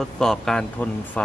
ทดสอบการทนไฟ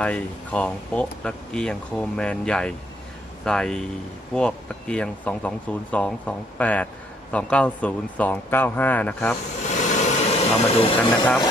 ของโป๊ะตะเกียงโคมแมนใหญ่ ใส่พวกตะเกียง 2202 28 290 295 นะครับ เรามาดูกันนะครับ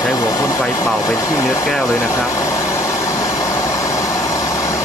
ใช้หัวพ่นไฟเป่าเป็นที่เนื้อแก้วเลยนะครับ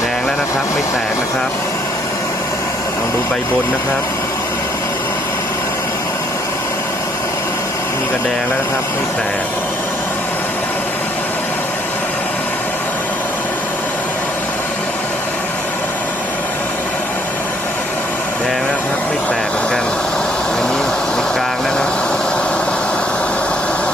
แดงแล้วนะครับไม่แตกนะครับลองดูใบบนนะครับนี่ก็แดงแล้วนะครับไม่แตก แดงแล้วครับ ไม่แตกเหมือนกันอันนี้ในกลางนะครับ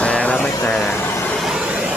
แตกแล้วไม่แตก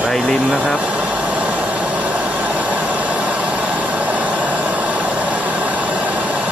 ใบริมนะครับ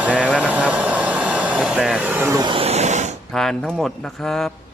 แตกแล้วนะครับ ไม่แตกสรุปทานทั้งหมดนะครับ